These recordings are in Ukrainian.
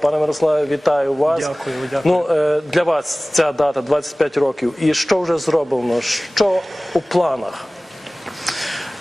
Пане Мирославе, вітаю вас. Дякую, дякую. Ну, е, для вас ця дата 25 років. І що вже зроблено? Що у планах?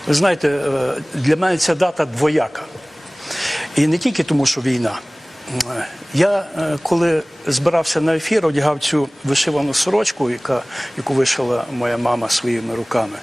Ви знаєте, е, для мене ця дата двояка. І не тільки тому, що війна. Е, Я коли збирався на ефір, одягав цю вишивану сорочку, яка, яку вишила моя мама своїми руками.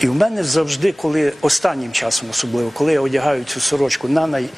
І в мене завжди, коли останнім часом особливо, коли я одягаю цю сорочку на най,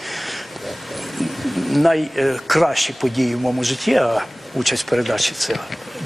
найкращі події в моєму житті, а участь в передачі це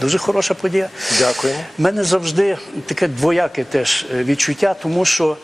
дуже хороша подія. Дякуємо. У мене завжди таке двояке теж е, відчуття, тому що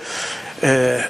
е,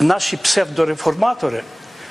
наші псевдореформатори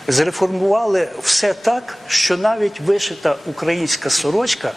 зреформували все так, що навіть вишита українська сорочка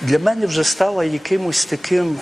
для мене вже стала якимось таким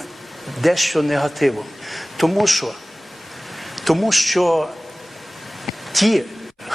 дещо негативом. Тому що, тому що ті,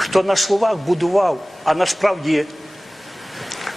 хто на словах будував, а насправді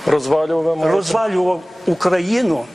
Розвалював розвалював Україну,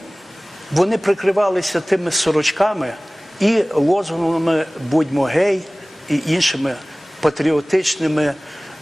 вони прикривалися тими сорочками і лозунгами будьмо гей і іншими патріотичними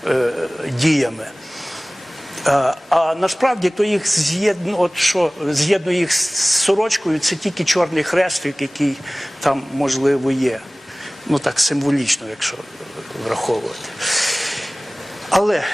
е, діями. А, а насправді то їх з'єднує, от що з'єднує їх з сорочкою, це тільки чорний хрестик, який там можливо є. Ну так символічно, якщо враховувати. Але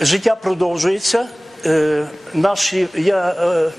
життя продовжується. Е, наші, я е,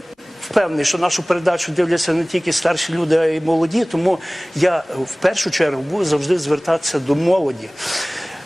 впевнений, що нашу передачу дивляться не тільки старші люди, а й молоді. Тому я в першу чергу буду завжди звертатися до молоді.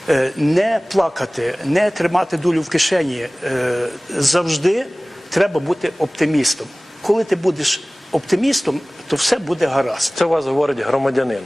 Е, не плакати, не тримати дулю в кишені. Е, завжди треба бути оптимістом. Коли ти будеш оптимістом, то все буде гаразд. Це у вас говорить громадянин.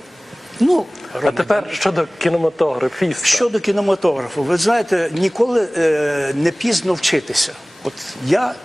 Ну, А тепер щодо кінематографіста. Щодо кінематографу, ви знаєте, ніколи е, не пізно вчитися. От я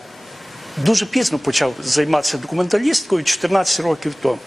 дуже пізно почав займатися документалісткою 14 років тому.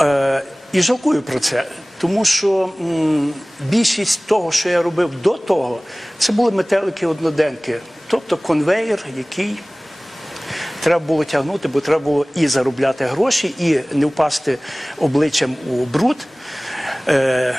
Е, і жалкую про це, тому що м, більшість того, що я робив до того, це були метелики-одноденки, тобто конвейер, який треба було тягнути, бо треба було і заробляти гроші, і не впасти обличчям у бруд. Е,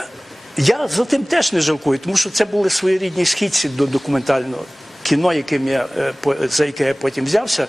я за тим теж не жалкую, тому що це були своєрідні східці до документального кіно, яким я, е, за яке я потім взявся.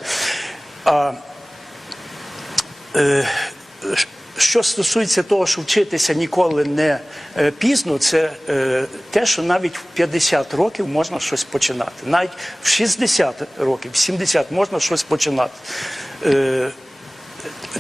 А, е, що стосується того, що вчитися ніколи не е, пізно, це е, те, що навіть в 50 років можна щось починати. Навіть в 60 років, в 70 можна щось починати. Е,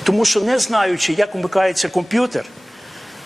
тому що не знаючи, як вмикається комп'ютер,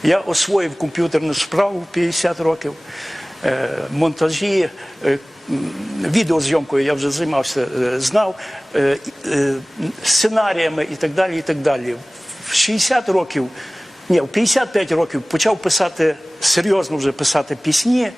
я освоїв комп'ютерну справу в 50 років, монтажі, відеозйомкою я вже займався, знав, сценаріями і так далі. і так далі. В 60 років, ні, в 55 років почав писати, серйозно вже писати пісні,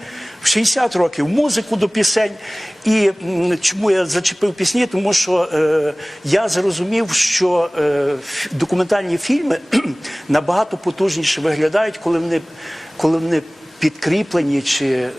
в 60 років музику до пісень. І чому я зачепив пісні? Тому що е, я зрозумів, що е, документальні фільми набагато потужніше виглядають, коли вони, коли вони підкріплені чи е,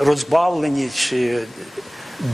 розбавлені, чи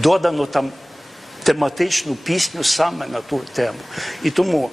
додано там тематичну пісню саме на ту тему. І тому,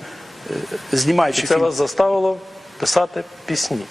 знімаючи І це фільм, вас заставило писати пісні.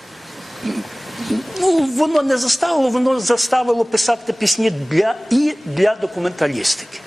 ну воно не заставило, воно заставило писати пісні для і для документалістики.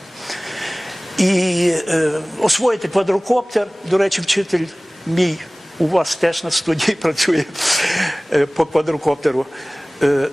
І е, освоїти квадрокоптер, до речі, вчитель мій у вас теж на студії працює е, по квадрокоптеру. Е,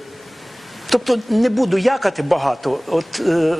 тобто не буду якати багато. От е,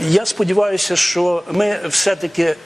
я сподіваюся, що ми все-таки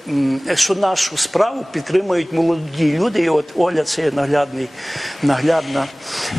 що нашу справу підтримують молоді люди. І от Оля це наглядний, наглядна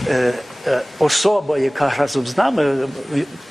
е, е, особа, яка разом з нами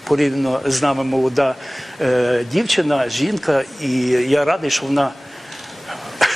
порівняно з нами молода е, дівчина, жінка, і я радий, що вона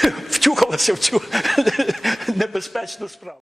втюхалася в цю небезпечну справу.